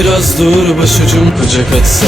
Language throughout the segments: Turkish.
Biraz dur başucum kucak açsa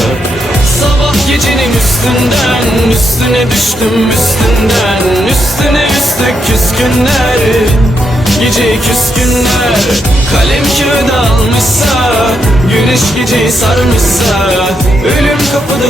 Sabah gecenin üstünden Üstüne düştüm üstünden. Üstüne üstlük küskünler Gece küskünler. Kalem kağıda almışsa Güneş geceyi sarmışsa. Ölüm kapıda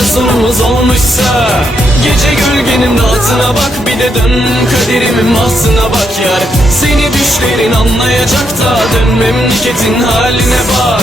sonumuz olmuşsa Gece gölgenin rahatına bak Bir de dön kaderimin bahtına bak yar. Seni düşlerin anlayacak da Dön memleketin haline bak.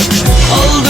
Aldı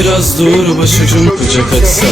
Biraz dur başucum kucak açsa.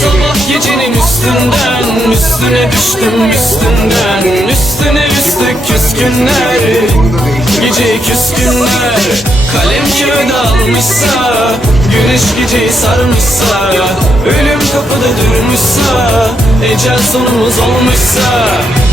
Sabah gecenin üstünden Üstüne düştüm üstünden. Üstüne üstlük küskünler Gece küskünler. Kalem kağıda almışsa Güneş geceyi sarmışsa. Ölüm kapıda durmuşsa Ecel sonumuz olmuşsa.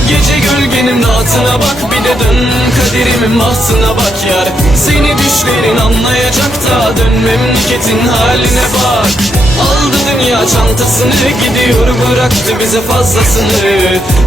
Gece gölgenin rahatına bak Bir de dön kaderimin bahtına bak yar. Seni düşlerin memleketin haline bak. Aldı dünya çantasını Gidiyor bıraktı bize fazlasını.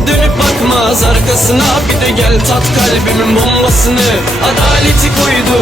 Dönüp bakmaz arkasına Bir de gel tat kalbimin bombasını. Adaleti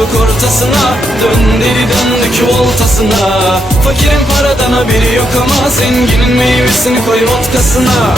koyduk ortasına Dön deli döndük voltasına Fakirin paradan haberi yok ama Zenginin meyvesini koy vodkasına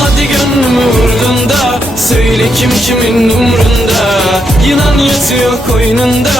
Hadi gönlümü vurdun da Söyle kim kimin umrunda. Yılan yatıyor koynunda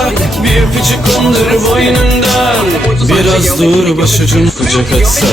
Bir öpücük kondur boynundan. Biraz dur başucum kucak açsa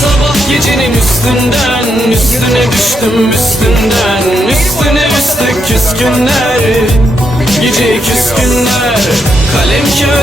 Sabah gecenin üstünden Üstüne düştüm üstünden. Üstüne üstlük küskünler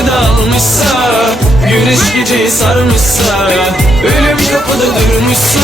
Kalem kağıda almışsa Güneş geceyi sarmışsa Ölüm kapıda durmuşsa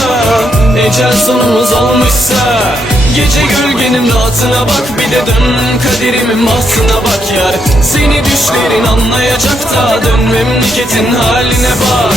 Ecel sonumuz olmuşsa Gece gölgenin rahatına bak Bir de dön kaderimin bahtına bak yar. Seni düşlerin anlayacak da Dön memleketin haline bak.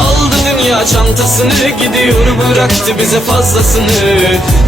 Aldı dünya çantasını Gidiyor bıraktı bize fazlasını.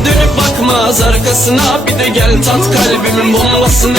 Dönüp bakmaz arkasına Bir de gel tat kalbimin bombasını